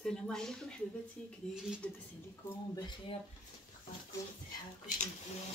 السلام عليكم حبيباتي كدايرين لاباس عليكم؟ بخير. اخباركم صحه كلشي مزيان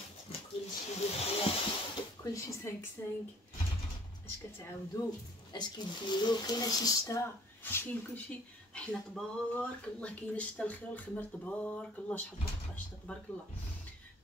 كلشي بخير كلشي سانك سانك. اش كتعاودوا؟ اش كديروا كاينة شي شتا؟ كاين كلشي حنا تبارك الله كاينة شتا الخير والخمر تبارك الله. شحال شتا تبارك الله.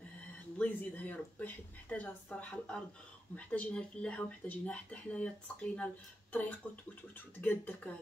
آه الله يزيدها يا ربي. حيت محتاجه الصراحة الأرض ومحتاجينها الفلاحة ومحتاجينها حتى حنايا تسقينا الطريق وتقاد داك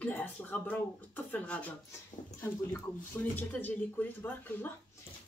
تنعس الغبرة وتطفي الغضب غنقول لكم كوني ثلاثة ديال لي كولي تبارك الله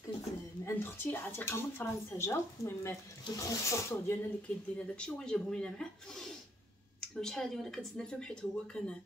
كنت من عند أختي عتيقة من فرنسا جاو. المهم الترونسبورتور ديالنا اللي كيدينا داكشي هو اللي جابهم لينا معاه. شحال هادي وأنا كنتسنى فيهم حيت هو كان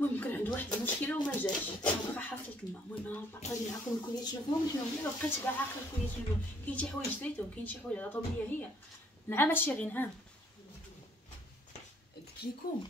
المهم كان عنده واحد المشكلة وما جاش. بقى حاصلت لنا المهم أنا نبارطاجي معكم الكليات شنو فيهم شنو ما بقيتش كاع عاقل الكليات شنو كاين شي حوايج شريتهم كاين شي حوايج عطاهم ليا هي نعم ماشي غير نعم قلت لكم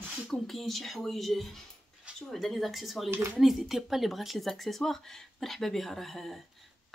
قلت كاين شي حوايج شوفوا بعدا les accessoires اللي دايره n'hésitez pas اللي بغات les accessoires مرحبا بها راه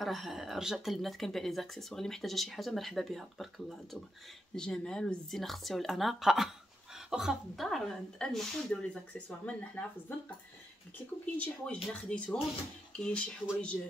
راه رجعت البنات كنبيع les accessoires اللي محتاجة شي حاجة مرحبا بها. تبارك الله نتوما الجمال والزينة خصي والأناقة. واخا في الدار عند المفروض نديرو les accessoires مالنا حنا في الزنقة. قلت لكم كاين شي حوايج هنا خديتهم كاين شي حوايج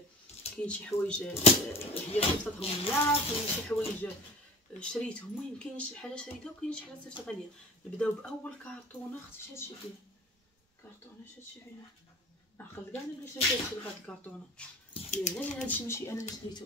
كاين شي حوايج هي صيفطتهم ليا كاين شي حوايج شريتهم المهم كاين شي حاجة شريتها وكاين شي حاجة صيفطتها ليا نبداو بأول كارطونه أختي هادشي فيه؟ كارطونه هادشي فيه؟ عقلت كاع اللي شريت هادشي لهاد الكارطونه لا لا هادشي ماشي أنا اللي شريتو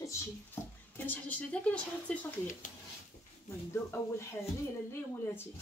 هادشي؟ كاين شي حاجة شريتها كاين شي حاجة صيفطت ليا. نبداو اول حاجة يا لي مولاتي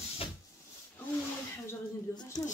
أول حاجة غادي نبداو شنو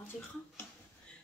عتيقة؟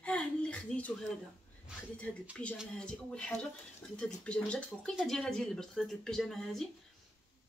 ها أنا اللي خديتو هذا. خديت هاد البيجامة هادي. أول حاجة خديت هاد البيجامة جات فوقيتها ديالها ديال البرد. خديت البيجامة هادي.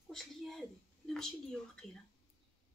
واش ليا هادي؟ لا ماشي ليا واقيلا.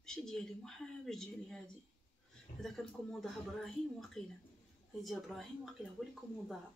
ماشي ديالي محابش ديالي هادي. هذا كان كوموندها إبراهيم واقيلا. هادي ديال إبراهيم واقيلا هو اللي كوموندها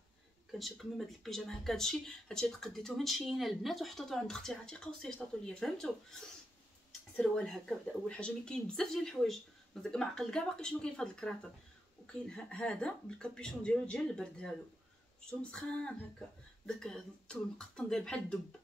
كنشك من هاد البيجامة. هكا هادشي هادشي تقديتو من شينا البنات وحطيتو عند أختي عتيقه وصيفطاتو ليا. فهمتو؟ سروال هكا. بدا أول حاجة. mais كاين بزاف ديال الحوايج. ما عقل كاع باقي شنو كاين في هاد وكاين هذا بالكابيشون ديالو ديال البرد هادو. شتو مسخان هكا. داك الطول مقطن داير بحال الدب.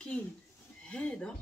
كاين هذا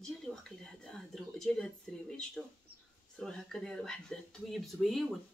ديالي واقيلا هذا. آه درو ديالي هاد السريويل شتو سروال هكا داير واحد التويب زويون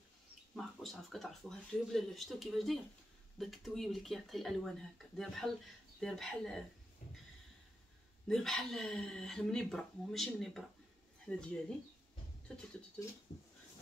ما عرفتش عارف كتعرفوا هاد التويب ولا لا؟ شتو كيفاش داير؟ داك التويب اللي كيعطي الألوان هكا. داير بحال داير بحال داير بحال المنبره هو ماشي منبرة. هذا ديالي. تو تو تو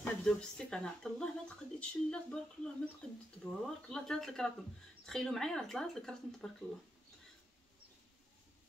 نبداو بالستيك أنا عطا الله ما تقديتش لا تبارك الله. ما تقديت تبارك الله. ثلاث الكراطم تخيلوا معايا راه ثلاث الكراطم تبارك الله.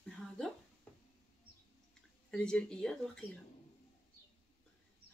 هذا هذه ديال إياد واقيلا.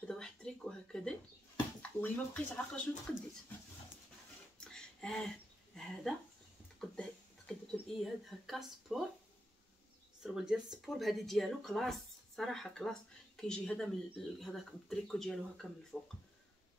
هذا واحد تريكو هكذا ولي ما بقيت عاقلة شنو تقديت. آه هذا تقد تقديتو لإياد هكا sport. السروال ديال ال sport بهذه ديالو classe. صراحة classe كيجي هذا من هذاك التريكو ديالو هكا من الفوق.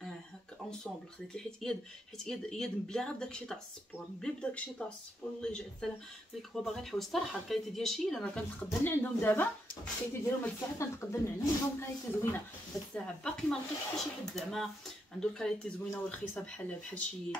آه هكا ensemble خديت لي حيت إياد حيت إياد إياد مبلي غير بداكشي تاع ال sport مبلي بداكشي تاع السبور الله يجعل السلام. ديك هو باغي الحوايج صراحة ال qualité ديال شي أنا كنتقدى عندهم دابا. ال qualité ديالهم هاد الساعة كنتقدى عندهم عندهم qualité زوينة. هاد الساعة باقي ما لقيت حتى شي حد زعما. عنده ال qualité زوينة ورخيصة بحال بحال شي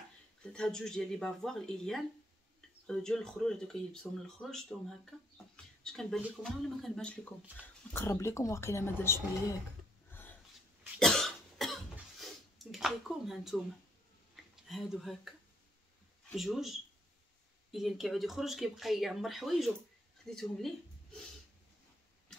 خديت هاد جوج ديال لي بافوار الايليان هادو ديال الخروج هادو كيلبسوهم للخروج شفتهم هكا. اش كنبان لكم؟ أنا ولا ما كنبانش لكم؟ نقرب لكم واقيلا مازال شوية ياك. قلت لكم ها نتوما. هادو هكا جوج. اللي كيعود يخرج كيبقى يعمر حوايجو خديتهم ليه؟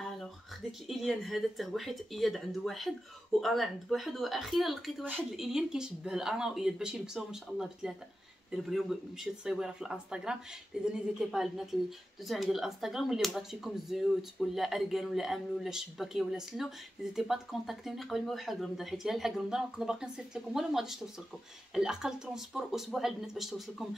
alors خديت الإليان. هذا حتى هو حيت إياد عنده واحد وأنا عند واحد وأخيرا لقيت واحد الإليان كيشبه. أنا وإياد باش يلبسوهم إن شاء الله بثلاثة. نديروا ليهم شي تصيورة في الانستغرام إذا n'hésitez pas البنات دوزو عندي الانستغرام واللي بغات فيكم الزيوت ولا اركان ولا أمل ولا شباكية ولا سلو n'hésitez pas تكونتاكتيوني قبل ما يوصل رمضان حيت إلا رمضان نقدر باقي نصيفط لكم ولا ما غاديش توصلكم. على الأقل transport أسبوع البنات باش توصلكم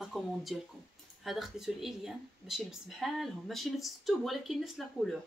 la commande ديالكم. هذا خديتو لإليان باش يلبس بحالهم ماشي نفس الثوب ولكن نفس la couleur.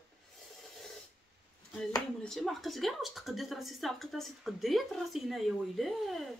اليوم ولاتي ما عقلت كاع واش تقديت راسي ساعه لقيت راسي تقديت راسي هنايا ويلاه.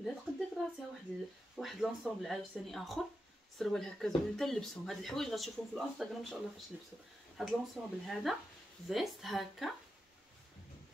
لا تقديت راسي واحد واحد l'ensemble عاوتاني آخر. سروال هكا زوين تلبسهم هاد الحوايج غتشوفوهم في الانستغرام إن شاء الله فاش لبسو هاد l'ensemble هذا veste هكا.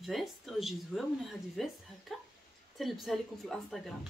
veste غتجي زوينة. هادي veste هكا. تلبسها لكم في الانستغرام.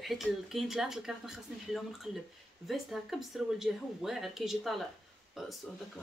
حيت كاين ثلاث الكراطن خاصني نحلهم ونقلب. veste هكا بالسروال ديالها واعر. كيجي طالع هذاك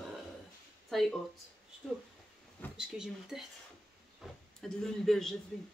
تاي اوت. شتو اش كيجي من تحت؟ هاد اللون البيج زوين.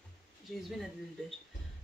جاي زوين هاد اللون ال beige.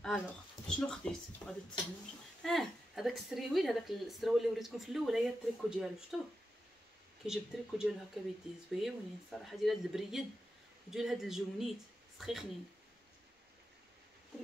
alors شنو خديت غادي تصدموا آه هذاك السريويل هذاك السراول اللي وريتكم في الأول هي التريكو ديالو شفتوه كيجيب التريكو ديالو هكا بيديه زويونين الصراحه ديال هاد البريد وديال هاد الجونيت سخيخنين.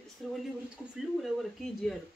السروال اللي وريتكم في الأول هو راه كاين ديالو.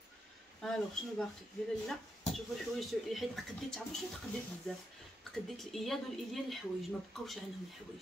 alors شنو باقي؟ ديال لا شوفوا الحوايج حيت تقديت تعرفوا شنو تقديت بزاف؟ تقديت لإياد ولإليان الحوايج ما بقاوش عندهم الحوايج.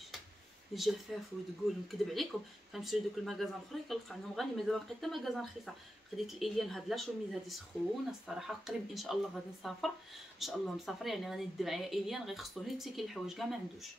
الجفاف وتقول نكذب عليكم كنمشي لدوك ال magasins الأخرين كنلقى عندهم غالي مازال باقي حتى magasins رخيصة. خديت لإليان هاد la chemise هادي سخونة الصراحة قريب إن شاء الله غادي نسافر. إن شاء الله مسافرة يعني غادي ندي معايا اليان غيخصوني تيكي الحوايج كاع ما عندوش.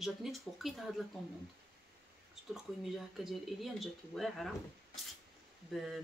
جاتني فوقيت هاد la commande. شفتوا القويميجه هكا ديال اليان جات واعرة. ب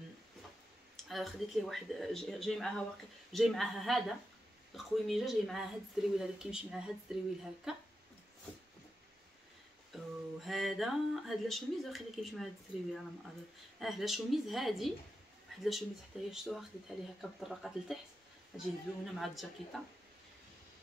آه، خديت ليه واحد جاي معاها واقع جاي معاها هذا. القويميجه جاي معاها هاد السريويل هذا كيمشي مع هاد السريويل هكا. وهذا هاد la chemise واخا كيمشي مع هاد السريويل على ما اظن آه la chemise هادي واحد la chemise حتى هي شفتوها خديتها ليها هكا بالطرقات لتحت. أجي زوينة مع الجاكيطة.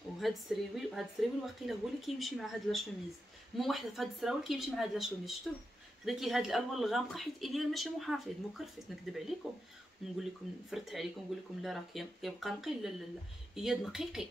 وهاد السريويل وهاد السريويل واقيلا هو اللي كيمشي مع هاد la chemise. مو واحد فهاد السراول كيمشي مع هاد la chemise شفتوه؟ خديت لي هاد الألوان الغامقة حيت إليان ماشي محافظ مكرفس نكذب عليكم. نقول لكم فرت عليكم نقول لكم لا راه كيبقى نقي لا لا لا. اياد نقيقي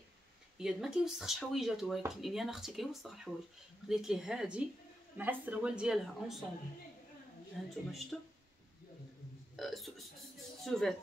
اياد ما كيوسخش حويجاتو ولكن إليان أ أختي كيوسخ الحوايج. خديت ليه هادي مع السروال ديالها ensemble ها نتوما شفتوا survêt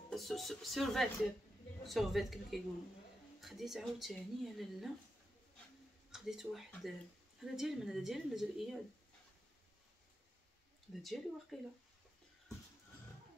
survêt survêt كما كيقولوا. خديت عاوتاني لا لا. خديت واحد هذا ديال من هذا ديالي ولا ديال إياد. هذا ديالي واقيلا.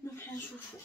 نروح نشوفو.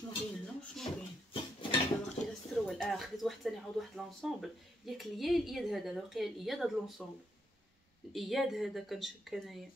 شنو كاين هنا وشنو كاين هذا واقيلا السروال آه خديت واحد ثاني عاود واحد l'ensemble ياك ليا لإياد هذا واقيلا لإياد هذا l'ensemble لإياد هذا كنشك انايا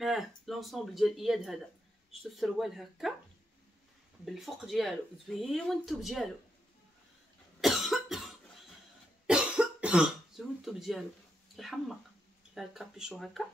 آه l'ensemble ديال إياد هذا. شفتو السروال هكا؟ بالفوق ديالو. زوين الثوب ديالو. زوين الثوب ديالو. كيحمق فيها الكابيشو هكا.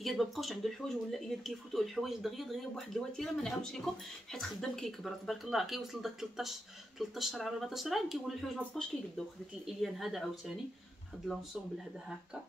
إياد ما بقاوش عنده الحوايج ولا يد كيفوتوا الحوايج دغيا دغيا بواحد الوتيره ما نعاودش لكم حيت خدام كيكبر. تبارك الله كيوصل داك 13 13 عام 14 عام كيولوا الحوايج ما بقاوش كيقدو. خديت لإليان هذا عاوتاني هاد l'ensemble هذا هكا.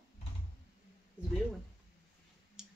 زويون.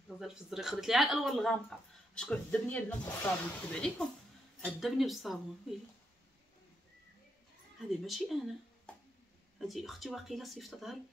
غزال في الزريق. خديت لي على الألوان الغامقة. شكون عذبني البنات بالصابون نكذب عليكم. عذبني بالصابون. ويلي هذه ماشي أنا. هذه أختي واقيلا صيفطتها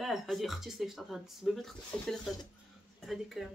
آه هذه أختي صيفطات هاد الصبيبات أختي اللي خدات هذيك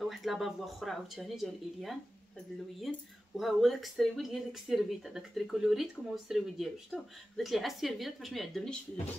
واحد لابافوا أخرى عاوتاني ديال اليان هاد اللوين. وها هو داك السريويل ديال داك السيرفيت داك التريكو اللي وريتكم هو السريويل ديالو شفتو؟ خديت ليه على السيرفيتات باش ما يعذبنيش في اللبس.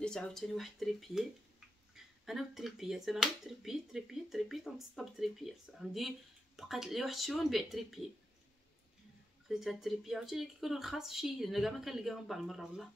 درت عاوتاني واحد تريبيي أنا والتريبيات أنا غير تريبي تريبي تنصطب تريبيات عندي بقات لي واحد شوية نبيع تريبي خديت هاد التريبي عاوتاني كيكونوا رخاص شي أنا كاع ما كنلقاهم بعض المرة والله.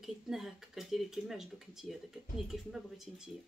كيتنى هكا كديري كيما عجبك نتيا هذا كتني كيف ما بغيتي نتيا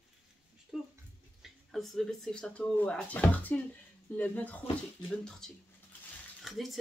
شفتو؟ هاد الصبيبات صيفطاتو عرفتي أختي لبنات خوتي لبنت أختي. خديت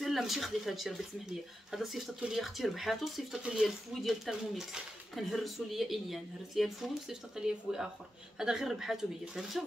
لا ماشي خديت هادشي ربي تسمح لي هذا صيفطاتو ليا أختي ربحاتو صيفطاتو ليا الفوي ديال الترموميكس. كنهرسو ليا إليان هرس ليا ال fouet وصيفطات ليا fouet آخر. هذا غير ربحاتو هي فهمتو؟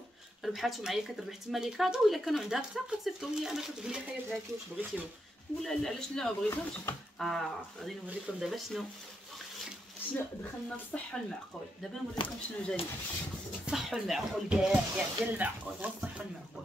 ربحاتو معايا كتربح تما لي cadeaux إلا كانوا عندها حتى كتصيفطو ليا أنا كتقول لي حياه هاكي واش بغيتيهم. ولا لا علاش لا بغيتهمش. آه غادي نوريكم دابا شنو. شنو دخلنا الصح والمعقول دابا نوريكم شنو جاني الصح والمعقول كاع كاع ديال المعقول هو الصح والمعقول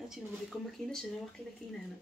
هاتي نوريكم ما كايناش هنا واقيلا كاينة هنا.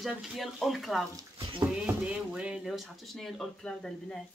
جابت لي ال All-Clad ويلي ويلي واش عرفتوا شنو هي ال All-Clad البنات؟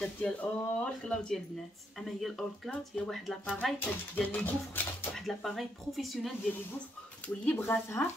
جابت ديال ال All-Clad ديال البنات. أما هي ال All-Clad هي واحد l'appareil ديال les gaufres واحد l'appareil professionnel ديال les gaufres واللي بغاتها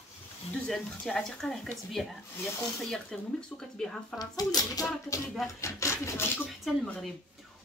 دوز عند أختي عتيقه راه كتبيعها. هي conseillère Thermomix وكتبيعها في فرنسا ولا بغيتها راه كتريبها كتبيعها لكم حتى المغرب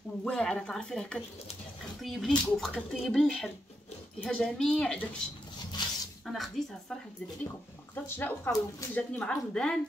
واعرة تعرفي راه كطيب les gaufres كطيب اللحم. فيها جميع داكشي. أنا خديتها الصراحة نكذب عليكم. ما قدرتش لا اقاوم جاتني مع رمضان.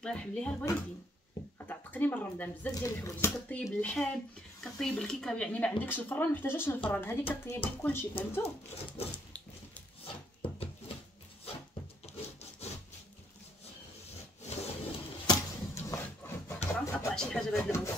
الله يرحم ليها الوالدين. غتعتقني من رمضان بزاف ديال الحوايج. كطيب اللحم كطيب الكيكة يعني ما عندكش الفران محتاجاش الفران. هذه كطيب كلشي فهمتوا شي حاجة بهذا البوس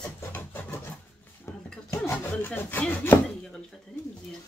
هاد الكرتون غلفات مزيان مزيان هي غلفات هذه مزيان.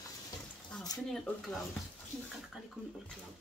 آه فين هي الأول كلاود نقلق لكم الأول كلاود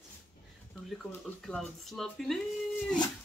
نوريكم الأول كلاود سلافيني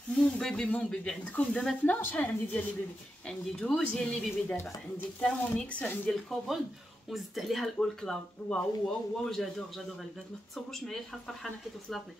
مون بيبي مون بيبي عندكم دابا تنا شحال عندي ديال لي بيبي. عندي جوج ديال لي بيبي دابا. عندي الترموميكس وعندي الكوبولد وزدت عليها الأول كلاود واو واو واو جادور جادور البنات. ما تصوروش معايا شحال فرحانة حيت وصلتني.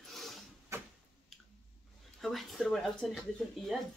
ها واحد السروال عاوتاني خديتو الإياد.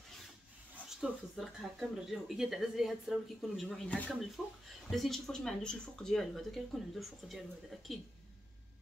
شفتوه في الزرق هكا مرجعه اياد عزاز لي هاد السراول كيكونوا مجموعين هكا من الفوق. بلاتي نشوف واش ما عندوش الفوق ديالو هذا كيكون عنده الفوق ديالو هذا أكيد.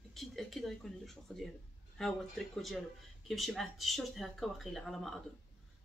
أكيد أكيد غيكون عنده الفوق ديالو. ها هو التريكو ديالو. كيمشي معاه التيشيرت هكا واقيلا على ما أظن.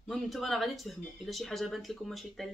المهم نتوما راه غادي تفهموا إلا شي حاجة بانت لكم ماشي تاع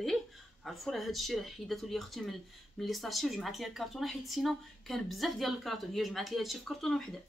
عرفوا راه هادشي راه حيداتو لي أختي من من les sachets وجمعت لي الكرتونة حيت sinon كان بزاف ديال الكرتون. هي جمعت لي هادشي في كرتونة وحدة.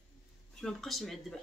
باش ما بقاش معذبة.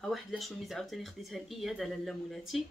ها واحد لا شوميز عاوتاني خديتها لإياد على لامولاتي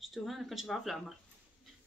شفتوها؟ أنا كنشبعها في العمر.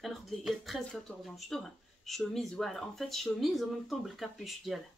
كناخذ ليه اياد 13 14 شفتوها؟ شوميز واعرة. اون فيت شوميز ومن طون بالكابيش ديالها.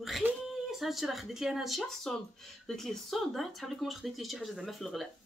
رخيص هادشي. راه خديت لي أنا هادشي في السولد خديت ليه السولد تحب لكم واش خديت ليه شي حاجة زعما في الغلاء.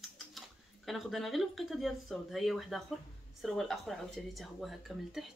كناخذ أنا غير الوقيتة ديال السولد ها هي واحد اخر سروال اخر عاوتاني حتى هو هكا من التحت.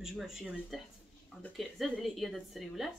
مجموع شوية من التحت. هذا كيعزاز عليه اياد هاد السريولات.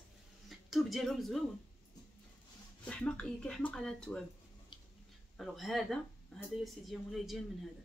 الثوب ديالهم زويون كيحمق كيحمق على الثواب الوغ هذا هذا يا سيدي مولاي ديال من هذا.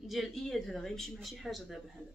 ديال إياد هذا غيمشي مع شي حاجة دابا هذا.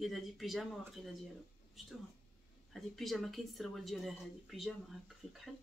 يد هذه بيجاما واقيلا ديالو. شفتوها؟ هذه بيجاما كاين السروال ديالها هذه بيجاما هكا في الكحل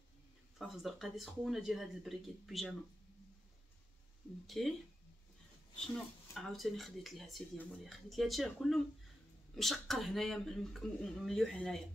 فاف زرقا هذه سخونة ديال هاد البريكيت بيجاما أوكي؟ شنو؟ عاوتاني خديت ليها سيدي يا مولاي خديت ليها. هادشي كله مشقر هنايا مليوح هنايا.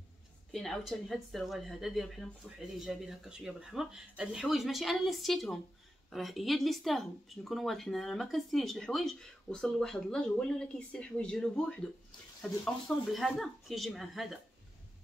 كاين عاوتاني هاد السروال هذا داير بحال مفوح عليه جابير هكا شوية بالحمر. هاد الحوايج ماشي أنا اللي ستيتهم. راه هي اللي ستاهم باش نكونوا واضحين أنا ما كنستيش الحوايج. وصل لواحد l'âge هو اللي كيستي الحوايج ديالو بوحدو. هاد ال ensemble هذا كيجي مع هذا.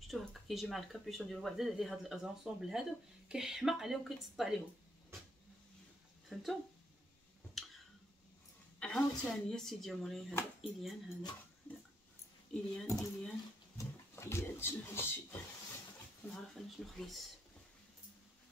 شفتو هكا كيجي مع الكابيشون ديال واحد عليه هاد ال ensemble هادو كيحمق عليهم كيتسطى عليهم. فهمتوا عاوتاني يا سيدي مولاي هذا إليان هذا. إليان إليان. إليان شنو هادشي نعرف أنا شنو خديت.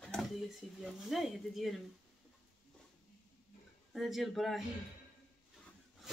هذا يا سيدي مولاي هذا ديال من هذا ديال إبراهيم.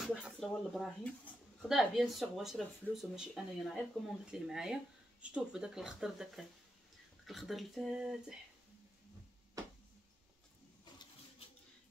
واحد الصروال لابراهيم خداه bien sûr واش راه فلوس وماشي أنا أنا غير كوموندت ليه معايا. شفتوه في داك الخضر داك داك الخضر الفاتح.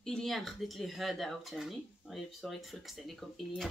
إليان خديت ليه هذا عاوتاني. غيلبسو غيتفركس عليكم. إليان.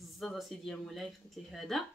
الزازا سيدي مولاي خديت ليه هذا.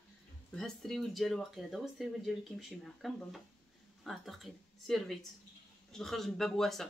وها الستريويل ديالو واقي هذا. هو الستريويل ديالو كيمشي معاه كنظن. أعتقد. سيرفيت. باش نخرج من باب واسع.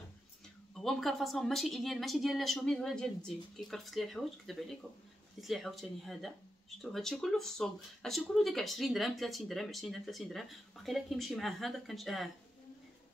هو مكرفصهم ماشي إليان ماشي ديال لا شوميز ولا ديال الدين. كيكرفس ليا الحوايج كذب عليكم. خديت ليه عاوتاني هذا. شفتو؟ هادشي كله في الصوب. هادشي كله ديك 20 درهم 30 درهم 20 درهم 30 درهم. واقيلا كيمشي مع هذا كان آه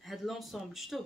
هاد l'ensemble. شفتو؟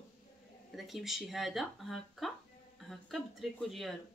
هذا كيمشي هذا هكا هكا بالتريكو ديالو.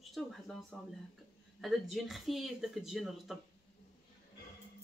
شفتو؟ واحد l'ensemble هكا. هذا الجين خفيف داك الجين الرطب.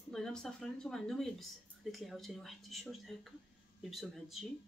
والله إلا مسافرين نتوما عندهم يلبس. خديت ليه عاوتاني واحد التيشيرت هكا يلبسو مع الجين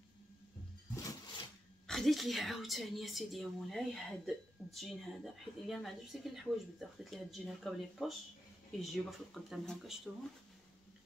خديت ليه عاوتاني يا سيدي يا مولاي هاد الجين هذا حيت إليان ما عندوش ساكن الحوايج بزاف خديت ليه هاد الجين هكا ب les poches فيه الجيوبه في القدام هكا شفتوها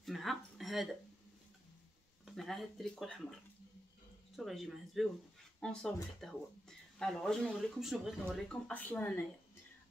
مع هذا مع هاد التريكو الأحمر. شفتو غيجي معاه زوين ensemble حتى هو. alors أجي نوريكم شنو بغيت نوريكم؟ أصلا انايا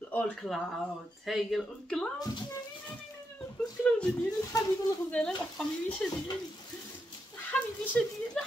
الأول كلاود. هاي الأول كلاود. الأول كلاود. ديالي الحبيب الغزالة الحبيبيشه ديالي الحبيبيشه ديالي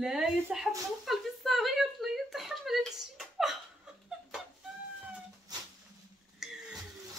لا يتحمل قلبي الصغير لا يتحمل هادشي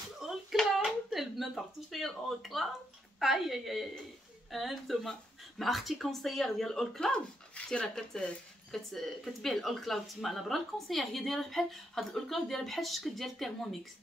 الأول كلاود البنات عرفتوا شنو هي الأول كلاود أي أي أي انتما مع أختي conseillère ديال الأول كلاود أختي راه كت كت كتبيع الأول كلاود تما على برا. ال conseillère هي دايرة بحال هاد الأول كلاود دايرة بحال الشكل ديال ال Thermomix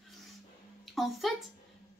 en fait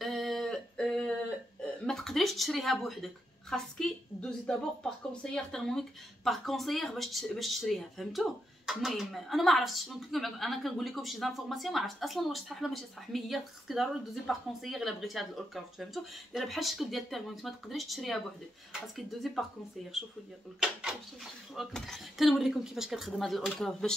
أه أه ما تقدريش تشريها بوحدك. خاصكي دوزي d'abord par conseillère Thermomix par conseillère باش باش تشريها فهمتوا المهم أنا ما عرفتش ممكن أنا كنقول لكم شي informations ما عرفت أصلا واش صح ولا ماشي صح mais هي خصك ضروري دوزي par conseillère الا بغيتي هاد الاوركارت فهمتوا دايره بحال الشكل ديال ال Thermomix ما تقدريش تشريها بوحدك خاصك دوزي par conseillère شوفوا لي الاوركارت كنوريكم كيفاش كتخدم هاد الاوركارت باش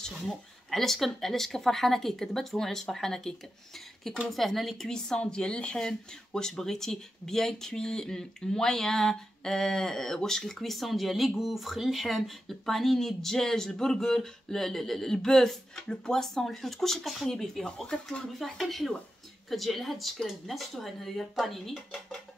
تفهموا علاش كان علاش كفرحانة كيك دابا تفهموا علاش فرحانة كيك. كيكونوا فيها هنا les cuissons ديال اللحم واش بغيتي bien cuit moyen آه واش ال cuisson ديال les gaufres اللحم البانيني الدجاج البرغر ال bœuf le poisson الحوت كلشي كطيبي فيها. وكطيبي فيها حتى الحلوه كتجي على هاد الشكل البنات شفتوها هنا ديال البانيني؟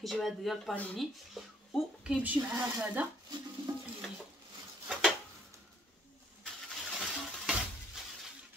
كيجيو هاد ديال البانيني. وكيمشي معها هذا.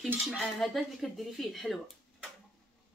كيمشي معها هذا اللي كديري فيه الحلوى.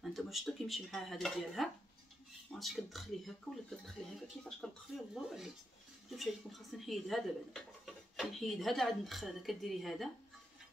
هانتوما شفتوا كيمشي معها هذا ديالها. واش كتدخليه هكا ولا كتدخليه هكا؟ كيفاش كتدخليه الله اعلم شوف عليكم خاصني نحيد هذا بعدا كنحيد هذا عاد ندخل هذا. كديري هذا.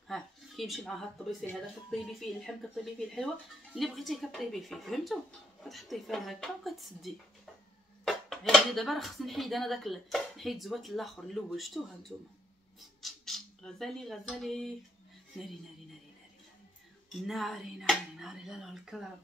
ها كيمشي مع هاد الطبيسي هذا كطيبي فيه اللحم كطيبي فيه الحلوى. اللي بغيتي كطيبي فيه فهمتوا كتحطيه فيه هكا وكتسدي. يعني دابا راه خصني نحيد أنا داك نحيد زوات الآخر. الأول شفتوها نتوما؟ غزالي غزالي. ناري ناري ناري ناري. ناري ناري ناري. لا لا الكلام.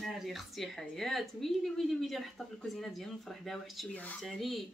ناري أختي حياة. ويلي ويلي ويلي نحطها في الكوزينة ديالي نفرح بها واحد شوية عاوتاني.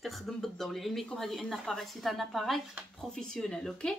كتخدم بالضوء لعلمكم هذه un appareil c'est un appareil professionnel ok؟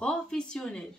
professionnel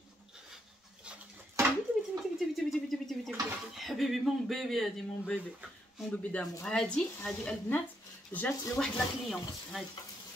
حبيبي mon bébé هادي mon bébé mon bébé d'amour هادي هادي البنات جات لواحد la cliente هادي.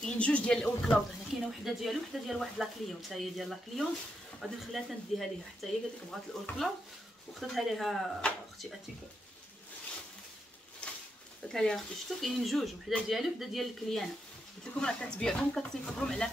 كاين جوج ديال الأول كلاود هنا كاينة وحدة ديالو وحدة ديال واحد la cliente هي ديال la cliente غادي نخليها تنديها ليها. حتى هي قالت لك بغات الأول كلاود وخدتها ليها أختي اتيكا قالت لها أختي. شفتوا كاينين جوج وحدة ديالي وحدة ديال الكليانة. قلت لكم راه كتبيعهم كتصيفطهم على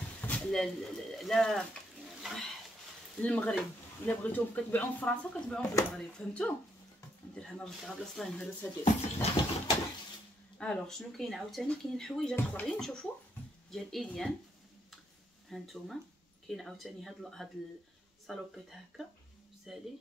على للمغرب إلا بغيتوهم كتبيعوهم في فرنسا كتبيعوهم في المغرب. فهمتوا نديرها بغيتها بلاصه نهرسها ديال ألوغ شنو كاين عاوتاني؟ كاين حويجات أخرين شوفوا ديال ايليان هانتوما كاين عاوتاني هاد هاد الصالوبيت هكا. سالي.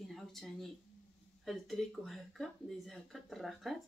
كاين عاوتاني هاد التريكو هكا ليز هكا الطراقات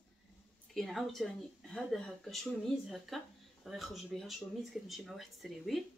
كاين عاوتاني هذا هكا شوميز هكا غيخرج بها شوميز كتمشي مع واحد السريويل.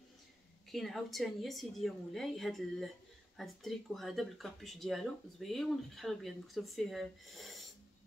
كاين عاوتاني يا سيدي يا مولاي هاد ال... هاد التريكو هذا بالكابيش ديالو زوين بحال ابيض مكتوب فيه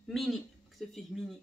Minnie مكتوب فيه Minnie.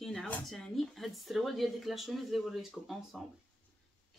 كاين عاوتاني هاد السروال ديال ديك la chemise اللي وريتكم ensemble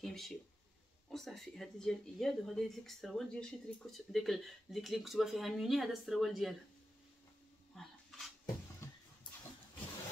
كيمشيو. وصافي هذه ديال إياد وهذه ديك السروال ديال شي تريكوت ديك ديك اللي مكتوبه فيها Minnie هذا السروال ديالها.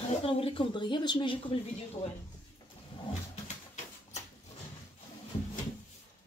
voilà. كنوريكم دغيا باش ما يجيكم الفيديو طويل.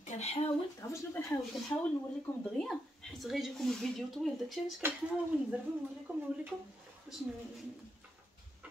كنحاول تعرفوا شنو كنحاول؟ كنحاول نوريكم دغيا حيت غيجيكم الفيديو طويل. داكشي علاش كنحاول؟ نزربو نوريكم نوريكم باش.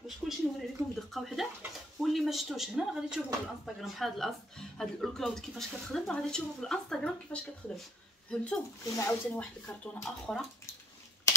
باش كلشي نوري لكم بدقة وحدة. واللي ما شفتوش هنا غادي تشوفوا في الانستغرام بحال هاد الاص هاد الاولكلاود كيفاش كتخدم. غادي تشوفوا في الانستغرام كيفاش كتخدم. فهمتوا؟ كاين عاوتاني واحد الكرتونة أخرى.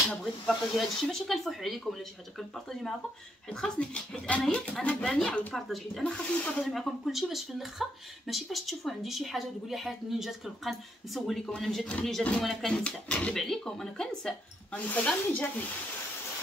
أنا بغيت نبارطاجي هذا الشيء ماشي كنفوح عليكم ولا شي حاجة كنبارطاجي معكم حيت خاصني حيت انايا أنا بانية على البارطاج. حيت أنا خاصني نبارطاجي معكم كلشي باش في الآخر ماشي باش تشوفوا عندي شي حاجة وتقول لي حياة منين جات كنبقى نسول لكم. أنا جاتني منين جاتني وأنا كنسى. نكذب عليكم أنا كنسى. غنسى كاع منين جاتني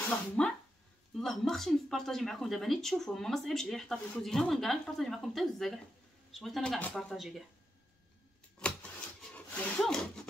اللهم اللهم أختي نبارطاجي معكم دابا نيت تشوفوا ما صعيبش عليا نحطها في الكوزينة وأنا كاع نبارطاجي معكم حتى كاع بغيت أنا كاع نبارطاجي كاع. فهمتوا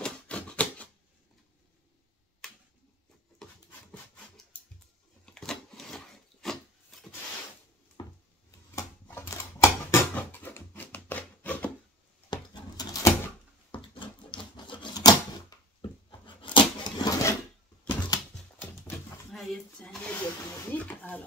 هي الثانية ديال هذيك alors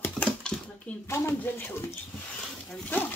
راه كاين طمن ديال الحوايج. فهمتوا؟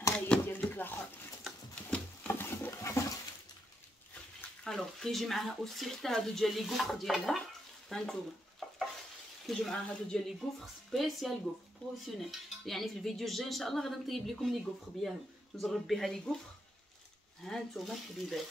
ها هي ديال ديك الأخر. alors كيجي معاها aussi حتى هادو ديال les gaufres ديالها. هانتوما كيجي معاها هادو ديال les gaufres spécial gaufres professionnel. يعني في الفيديو الجاي إن شاء الله غادي نطيب لكم les gaufres بياهم نجرب بها les gaufres. هانتوما الحبيبات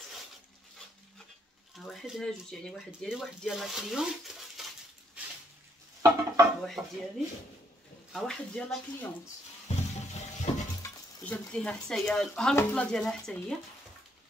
ها واحد ها جوج يعني واحد ديالي واحد ديال la cliente. واحد ديالي. ها واحد ديال la cliente. جبت ليها حتى هي ها ال plat ديالها حتى هي.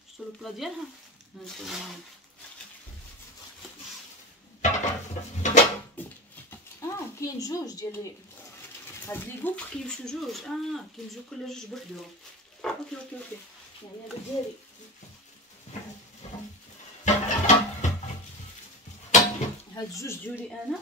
شفتوا ال plat ديالها؟ آه كاين جوج ديال هاد لي بوك كيمشيو جوج. آه كيمشيو كل جوج بوحدهم ok ok ok. يعني هذا ديالي. هاد جوج ديالي أنا.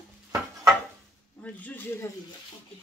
هاد الجوج ديالها هي. ok.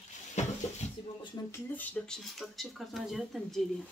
c'est bon باش ما نتلفش داكشي نحط داكشي في الكرتونه ديالها تندي ليها.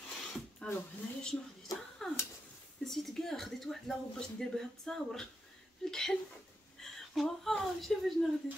alors هنايا شنو خديت؟ آه نسيت كاع خديت واحد la robe باش ندير بها التصاور. الكحل واه شوفي شنو خديت.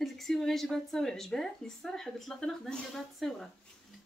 هاد الكسيوه غير بها التصاور عجباتني الصراحة. قلت لها ناخذها ندير بها التصاورات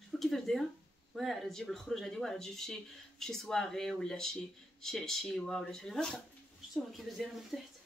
شوفوا كيفاش دايرة. واعرة تجيب الخروج هادي واعرة تجيب فشي فشي صواغي ولا شي شي عشيوة ولا شي حاجة. هكا. شفتوها كيفاش دايرة من تحت.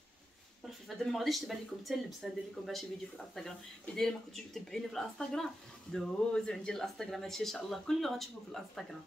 رفيفه دابا ما غاديش تبان لكم حتى اللبسه ندير لكم باش فيديو في الانستغرام. إذا ما كنتوش متبعيني في الانستغرام دوزوا عندي الانستغرام. هادشي إن شاء الله كله غتشوفوه في الانستغرام.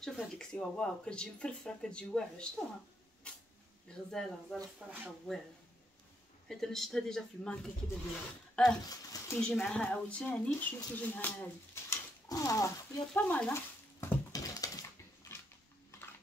شوف هاد الكسيوه واو كتجي مفرفرة كتجي واعرة. شفتوها؟ غزالة غزالة الصراحة واعرة. حيت أنا شفتها déjà في الماركه كي دايره آه كيجي معاها عاوتاني. شنو كيجي معاها هادي. آه y a pas mal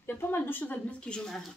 y a pas mal de choses البنات كيجيو معاها.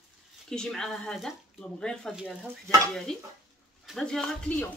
كيجي معاها هذا المغرفه ديالها وحدة ديالي. وحده ديال la cliente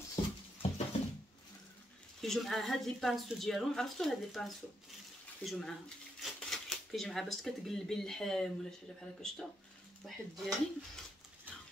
كيجيو معاها هاد les pinces ديالهم. عرفتو هاد les pinces؟ كيجيو معاها. كيجي معاها باش كتقلبي اللحم ولا شي حاجة بحال هكا شتو واحد ديالي.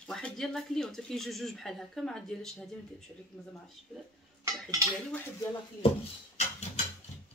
واحد ديال la cliente كيجيو جوج بحال هكا. ما عاد هادي ما كيديرش عليكم مازال ما عرفتش واحد ديالي واحد ديال la cliente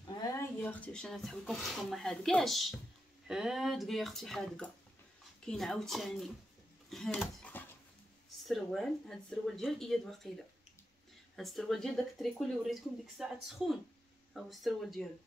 ها هي أختي باش أنا نفتح لكم ما حادقاش حادقة؟ يا أختي حادقة. كاين عاوتاني. هاد السروال هاد السروال ديال اياد وقيله هاد السروال ديال داك التريكو اللي وريتكم ديك الساعة سخون هو السروال ديالو.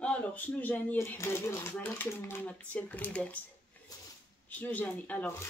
alors شنو جاني الحبابي الغزاله المهمات ديال الكبيدات شنو جاني؟ alors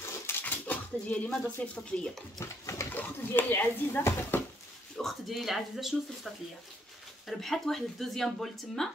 الأخت ديالي ماذا صيفطت ليا؟ الأخت ديالي العزيزة الأخت ديالي العزيزة شنو صيفطت ليا؟ ربحت واحد ال deuxième bol تما.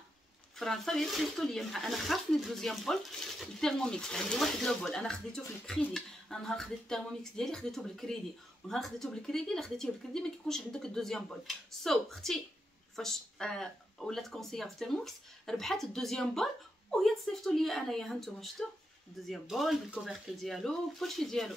فرنسا وهي صيفطو ليا مع أنا خاصني ال deuxième bol ال Thermomix. عندي واحد le bol. أنا خديته في الكريدي. أنا نهار خديت ال Thermomix ديالي خديته بالكريدي. ونهار خديته بالكريدي لا خديتيه بالكريدي ما كيكونش عندك ال deuxième bol. so, أختي فاش آه ولات conseillère في Thermomix ربحات ال deuxième bol وهي تصيفطو ليا أنايا. هانتوما شفتو؟ ال deuxième bol بال couvercle ديالو كلشي ديالو.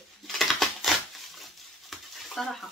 صراحة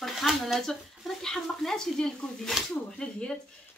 فرحانة لا أنا كيحمقني هادشي ديال الكوزينه شوفوا حنا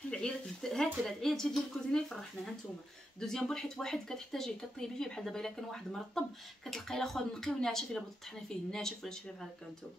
العيالات العيالات هكذا العيالات ديال الكوزينه يفرحنا هانتوما deuxième bol حيت واحد كتحتاجي كطيبي فيه بحال دابا إلا كان واحد مرطب كتلقاي إلا خد نقي وناشف إلا بغيتي تطحني فيه ناشف ولا شي بحال هكا نتوما.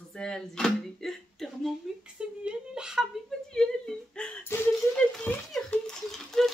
غزال ديالي. Thermomix ديالي الحبيبة ديالي. هذا الجمال ديالي اخيتي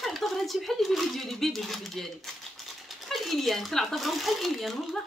كنعتبر هادشي بحال بيبي ديالي بيبي بيبي ديالي. بحال اليان كنعتبرهم بحال اليان والله.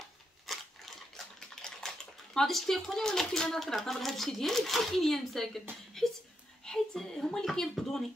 ما غاديش تيقوني ولكن أنا كنعتبر هادشي ديالي بحال اليان مساكن. حيت حيت هما اللي كينقذوني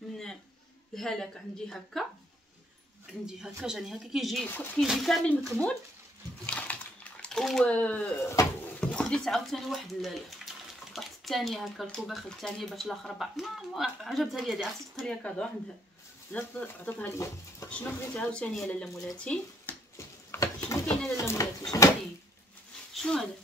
من الهلاك عندي هكا. عندي هكا جاني هكا كيجي كيجي كامل مكمول. و وخديت عاوتاني واحد ال... واحد الثانية هكا الكوباخ الثانية باش الآخر با ما عجبتها لي هادي عطيتها ليا كادو عندها عطيتها ليا. شنو خديت عاوتاني يا لاله مولاتي شنو كاين لاله مولاتي شنو كاين شنو هذا؟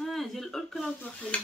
آه ديال الأول كلاود واخيلا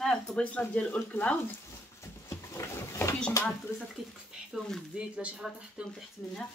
آه الطبيصلات ديال الأول كلاود كيجي مع الطبيصات كيتفتح فيهم الزيت شي حاجة كنحطيهم تحت منها.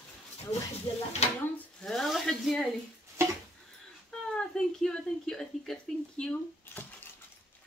ها واحد ديال لاكليونس ها واحد ديالي. آه ثانك يو ثانك يو اثيكا ثانك يو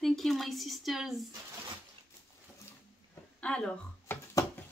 ثانك يو ماي سيسترز الوغ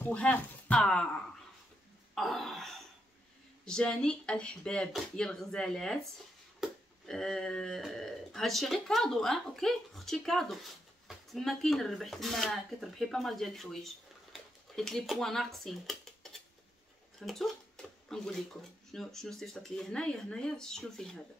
وها آه آه. جاني الحباب ديال الغزالات. آه هادشي غير كادو آه أوكي؟ أختي كادو. تما كاين الربح تما كتربحي با مال ديال الحوايج. حيت لي بوا ناقصين. فهمتوا؟ نقول لكم شنو شنو صيفطت لي هنايا؟ هنايا شنو فيه هذا؟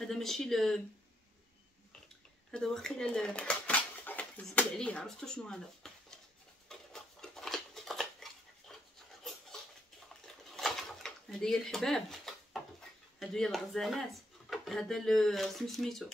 هذا ماشي ل هذا واخيلا الزبل عليه عرفتوا شنو هذا؟ هذا هي الحباب. هادو هي الغزالات. هذا سميتو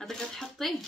هذا كتحطيه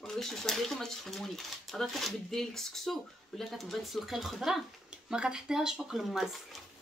واش نصور ما تفهموني. هذا كتبدي ديري الكسكسو ولا كتبغي تسلقي الخضرة؟ ما كتحطيهاش فوق الماس.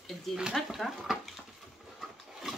كديري هكا.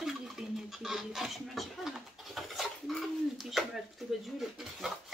خلي فين كيبان لي كيشمع شي حاجة كيشمع الكتوبة ديالو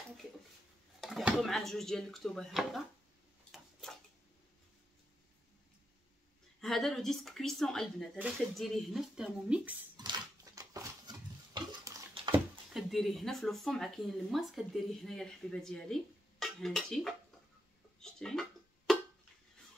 okay okay. يعطوا معاه جوج ديال الكتوبة هكا هذا le disque cuisson البنات. هذا كديريه هنا في ال Thermomix كديريه هنا في لوفو مع كاين الماس كديريه هنايا الحبيبة ديالي. هانتي. شتي.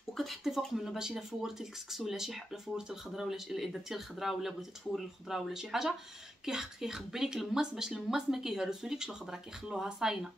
وكتحطي فوق منه باش إلا فورتي الكسكسو ولا شي حاجة فورتي الخضرة ولا إلا درتي الخضرة ولا بغيتي تفوري الخضرة ولا شي حاجة كيخبي لك الماس باش الماس ما كيهرسولكش الخضرة كيخلوها صاينة.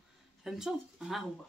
فهمتوا ها هو.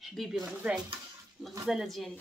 حبيبي الغزال الغزالة ديالي.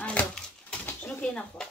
alors شنو كاين اخر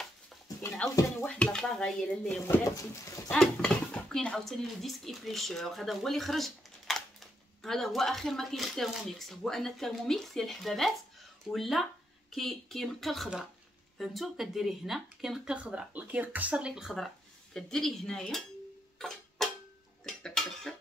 كاين عاوتاني واحد لاطاغا هي لاله مولاتي آه كاين عاوتاني le disque éplucheur هذا هو اللي خرج. هذا هو آخر ما كاين في ال Thermomix هو أن ال Thermomix هي الحبابات ولا كي كينقي الخضرة. فهمتوا كديريه هنا كينقي الخضرة. كيقشر لك الخضرة. كديريه هنايا. تك تك تك تك.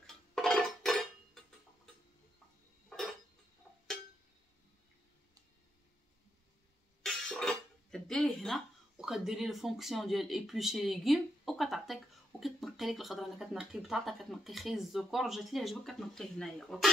كديريه هنا. وكديري ال fonction ديال éplucher légumes وكتعطيك وكتنقي لك الخضرة. أنا كتنقي بطاطا كتنقي خيز ال courgettes لي عجبك كتنقيه هنايا okay؟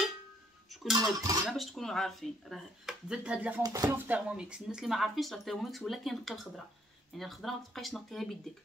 شكون هو هنا باش تكونوا عارفين. راه درت هاد la fonction في ال Thermomix الناس اللي ما عارفينش راه ال Thermomix ولا كينقي الخضرة. يعني الخضرة ما تبقايش تنقيها بيدك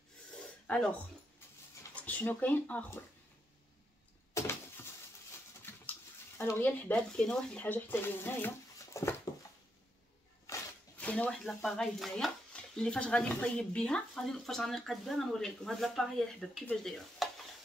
alors شنو كاين آخر؟ alors يا الحباب. كاينة واحد الحاجة حتى هي هنايا. كاينة واحد l'appareil هنايا. اللي فاش غادي نطيب بها غادي فاش غادي نقاد بها غنوري لكم هاد l'appareil الحباب كيفاش دايرة؟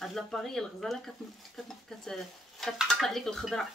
هاد l'appareil الغزالة كت كت كت كتقطع لك الخضرة.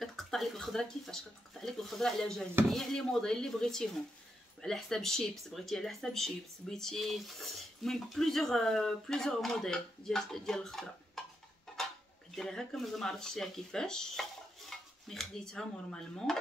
كتقطع لك الخضرة كيفاش؟ كتقطع لك الخضرة على جميع les modèles اللي بغيتيهم. على حساب الشيبس بغيتي على حساب الشيبس بغيتي المهم plusieurs plusieurs modèles ديال ديال الخضرة. كديريها هكا مازال ما عرفتش ليها كيفاش. mais خديتها normalement.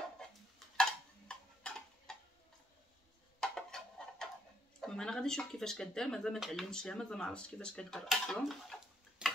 المهم أنا غادي نشوف كيفاش كدير مازال ما تعلمتش ليها مازال ما عرفتش كيفاش كدير أصلا.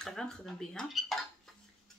غنخدم بها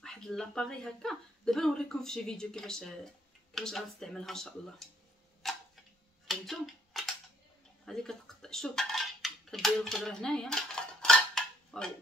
واحد l'appareil هكا. دابا نوريكم في شي فيديو كيفاش كيفاش غنستعملها إن شاء الله. فهمتوا؟ هذه كتقطع. شوف كديروا الخضره هنايا. wow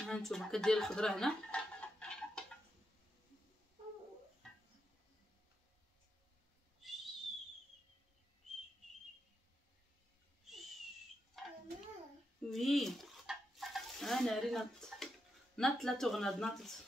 ها نتوما كدير الخضرة هنا. وي. أنا ري نط. نط لا تغنض نطت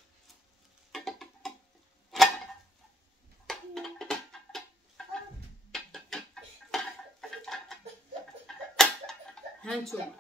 ها نتوما.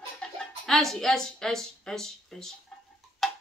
أجي أجي أجي أجي أجي.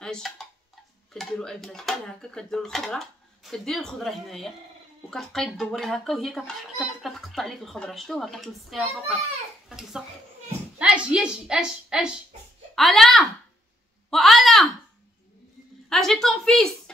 أجي كديروا البنات بحال هكا كديروا الخضرة. كديروا الخضرة هنايا وكتبقاي تدوري هكا وهي كتقطع لك الخضرة. شفتوها كتلصقيها فوق كتلصق. أجي أجي أجي أجي الا والا أجي طون فيس؟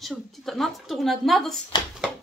شوف ناض تغناد ناضت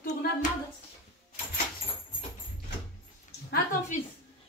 تغناد ناضت ها طون فيس.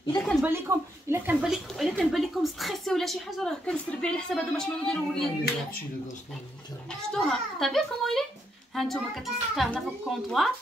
الا كان بان لكم إلا كان بان إلا كان بان لكم ستريسي ولا شي حاجة راه كنسربي على حساب هذا باش ما نديرو وليد. بيا شفتوها طابي كومون يلي ها؟ نتوما كتلصقيها هنا في الكونطوار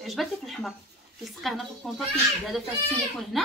عجبتك الحمر؟ تلصقيها هنا في الكونطوار كيشد هذا فيها السيليكون هنا.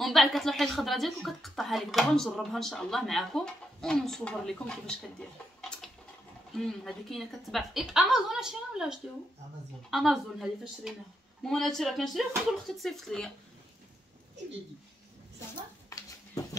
ومن بعد كتلوحي الخضرة ديالك وكتقطعها لك دابا نجربها إن شاء الله معكم ونصور لكم كيفاش كدير. هذه كاينة كتباع في إيه أمازون شرينا ولا شتيو أمازون. أمازون هذه فاش شريناها. ماما أنا هادشي راه كنشريه ونقول أختي تصيفط ليا.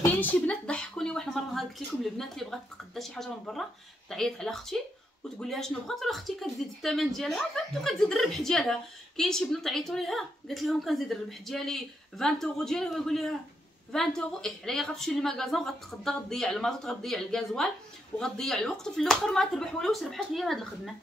كاين شي بنات ضحكوني واحد المرة قلت لكم البنات اللي بغات تقدا شي حاجة من برا تعيط على أختي وتقول لها شنو بغات راه أختي كتزيد الثمن ديالها فهمتوا كتزيد الربح ديالها. كاين شي بنات عيطوا ليها قالت لهم كنزيد الربح ديالي 20 أورو ديالي ويقول لها 20 أورو إيه عليا غتمشي للمغازون وغتقدا غتضيع المازوت غتضيع الغازوال وغتضيع الوقت وفي الأخر ما تربح ولا واش ربحت هي هاد الخدمة.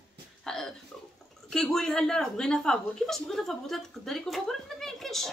كيقول لها لا راه بغينا فابور. كيفاش بغينا فابور؟ تقدا لكم فابور ما يمكنش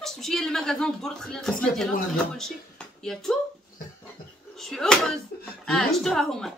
باش تمشي لل magasin تدور تخلي الخدمه ديالها كلشي il y a tout je suis heureuse آه شتو ها هما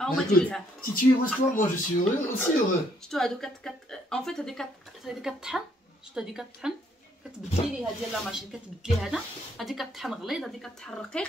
ها هما ديالها heureuse. Toi, moi je suis heureux, aussi heureux. شتو هادو كت كت en fait هادي كت هادي كطحن شتو هادي كطحن كتبدلي ليها ديال la machine كتبدلي هذا هادي كطحن غليظ هادي كطحن رقيق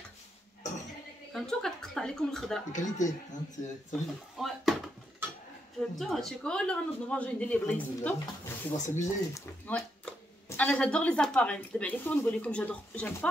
فهمتو كتقطع لكم الخضره solide. oui فهمتو هادشي كله غنوض نغونجي ندير ليه بلايص فهمتو s'amuser. Oui أنا j'adore les appareils. نكذب عليكم ونقول لكم j'adore j'aime pas.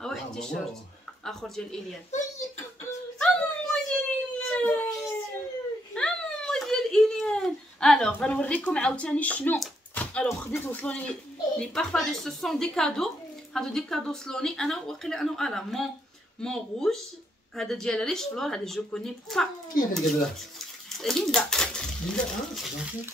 ها واحد Ah, التيشيرت. آخر ديال ايليان امو ديال ايليان امو ديال ايليان alors غنوريكم عاوتاني شنو. Alors خديت وصلوني les- parfums de ce sont des cadeaux هادو des cadeaux وصلوني. أنا وقيلا أنا وألا. mon Mon Rouge هذا ديال ريش فلور. هذا je connais pas ليندا. hein c'est gentil.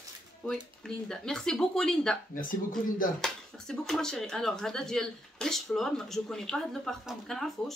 Oui ليندا merci beaucoup ليندا Merci beaucoup Linda. Merci beaucoup ma chérie alors هذا ديال ريش فلور je connais pas هاد le parfum ما كنعرفوش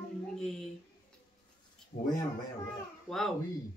mais Ouais, ouais, ouais. واو Oui.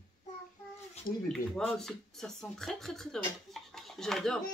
Oui, bébé. واو c'est ça sent très très très bon j'adore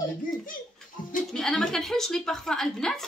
Bébé. Mais أنا ما كنحلش les parfums البنات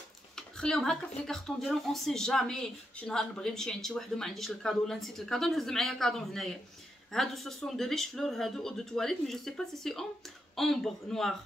خليهم هكا في les cartons ديالهم on sait jamais شي نهار نبغي نمشي عند شي واحد وما عنديش ال cadeau ولا نسيت ال cadeau نهز معايا cadeau هنايا هادو ce sont de ريش فلور هادو eau de toilette mais je sais pas c'est c'est un Ombre Noire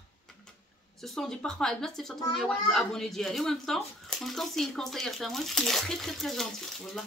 ce sont des parfums البنات صيفطهم ليا واحد ال abonnée ديالي و même temps و même temps c'est une conseillère à moi qui est très très très gentille والله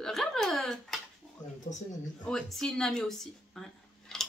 غير En même temps, c'est une amie. Oui c'est une amie aussi ouais.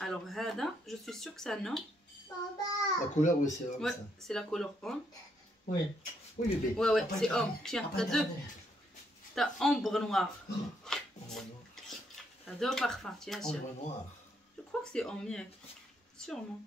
alors هذا جو سوي سيغ que c'est un homme La couleur, oui, c'est vrai. ouais ça. c'est la couleur homme Oui. Oui, bébé. Ouais, ouais, Papa, c'est il- homme. Tiens, Papa, t'as il- deux. T'as ombre noire. Oh, non. T'as deux parfums, tiens, sûr. Ombre noir. Je crois que c'est homme, bien. Sûrement.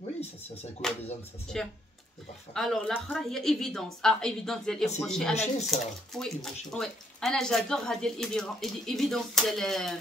Oui, ça, ça, c'est la couleur des hommes, ça. ça. Tiens. C'est parfait. Alors, l'autre, il y a évidence. Ah, évidence, il y a Ah, c'est ça. Oui. Ouais. Anna, j'adore هذه الإيفيرون- évidence ديال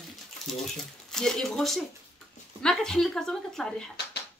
Rocher. ديال Yves Rocher ما كتحل الكرتونه كتطلع الريحه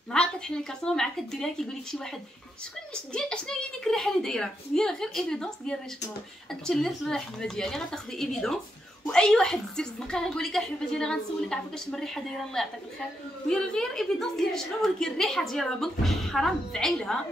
مع كتحل الكرتونه مع كديريها كيقول لك شي واحد شكون ديال اشنا هي ديك الريحه اللي دايره هي غير évidence ديال ريش كلور انت اللي الحبه ديالي غتاخدي évidence وأي واحد زيد في الزنقه غيقول لك الحبه ديالي غنسولك عافاك من الريحه دايره الله يعطيك الخير. وهي غير évidence ديال كلور ولكن الريحة ديالها بنت حرام بعينها.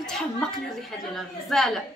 كتحمقني الريحة ديالها غزالة.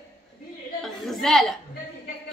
غزالة.